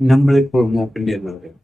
നമ്മളിപ്പോൾ മൂക്കിന്റെ എന്ന് പറയും.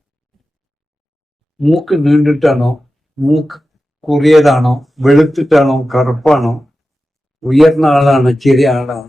മൂക്ക് നീണ്ടിട്ടാണോ? മൂക്ക് കുറിയതാണോ? വെളുത്തിട്ടാണോ? കറുപ്പാണോ? ഉയർന്ന ആളാണ്? ചെറിയ ആളാണോ?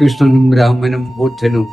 കൃഷ്ണനും രാമനും ബുദ്ധനും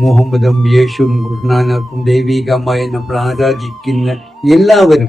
മുഹമ്മദും യേശുവും ഗുരുനാനർക്കും ദൈവികമായി നമ്മൾ ആരാധിക്കുന്ന എല്ലാവരും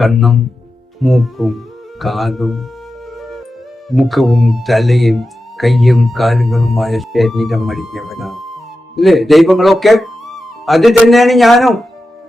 കണ്ണും മൂക്കും കാതും മുഖവും തലയും കയ്യും കാലുകളുമായ ശരീരം അടിഞ്ഞവനാണ്. അല്ലേ ദൈവങ്ങളൊക്കെ? അത് തന്നെയാണ് ഞാനും.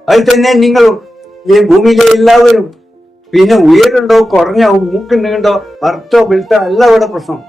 അത് തന്നെ നിങ്ങളും. ഈ ഭൂമിയിലെ എല്ലാവരും. പിന്നെ ഉയരുണ്ടോ കുറഞ്ഞോ മൂക്ക് നീണ്ടോ അർത്ഥോ വെളുത്തോ അല്ല അവിടെ പ്രശ്നം.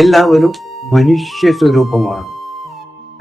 എല്ലാവരും മനുഷ്യ സ്വരൂപമാണ്.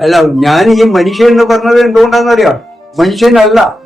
അല്ല ഞാൻ ഈ മനുഷ്യൻ എന്ന് പറഞ്ഞത് എന്തുകൊണ്ടാണെന്നറിയാം? മനുഷ്യനല്ല.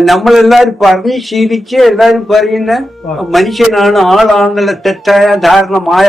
നമ്മളെല്ലാരും പറഞ്ഞ് ശീലിച്ച് എല്ലാരും പറയുന്ന മനുഷ്യനാണ് ആളാണെന്നുള്ള തെറ്റായ ധാരണമായ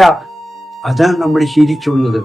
അതാണ് നമ്മൾ ശീലിച്ചുള്ളത്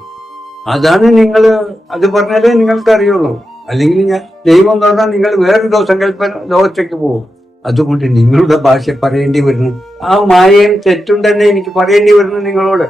അതാണ് നിങ്ങൾ അത് പറഞ്ഞാലേ നിങ്ങൾക്ക് അറിയുള്ളൂ അല്ലെങ്കിൽ ഞാൻ ദൈവം എന്ന് പറഞ്ഞാൽ നിങ്ങൾ വേറൊരു കൽപ്പന ലോകത്തേക്ക് പോകും. അതുകൊണ്ട് നിങ്ങളുടെ ഭാഷ പറയേണ്ടി വരുന്നു. ആ മായയും തെറ്റും തന്നെ എനിക്ക് പറയേണ്ടി വരുന്നു നിങ്ങളോട്.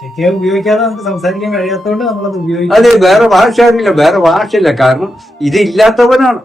ശരിയായി ഉപയോഗിക്കാതെ നമുക്ക് സംസാരിക്കാൻ കഴിയാത്തതുകൊണ്ട് നമ്മളത് ഉപയോഗിക്കും. അതെ വേറെ ഭാഷ അറിയില്ല വേറെ ഭാഷയില്ല. കാരണം ഇത് ഇല്ലാത്തവനാണ്.